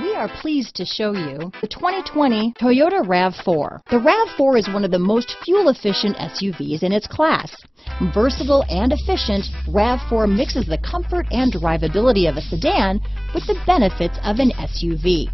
We are pleased to show you the 2020 Toyota RAV4. The RAV4 is one of the most fuel-efficient SUVs in its class. Versatile and efficient, RAV4 mixes the comfort and drivability of a sedan with the benefits of an SUV.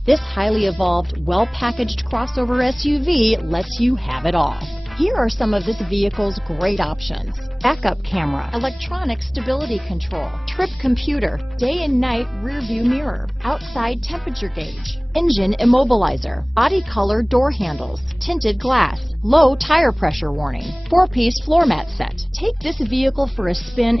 This highly evolved, well-packaged crossover SUV lets you have it all. Here are some of this vehicle's great options. Backup camera, electronic stability control, trip computer, day and night rear view mirror, outside temperature gauge, engine immobilizer, body color door handles, tinted glass, low tire pressure warning, four-piece floor mat set. Take this vehicle for a spin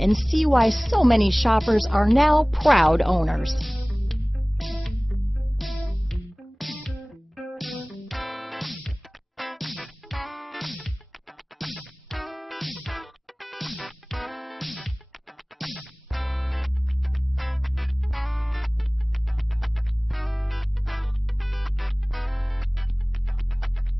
and see why so many shoppers are now proud owners.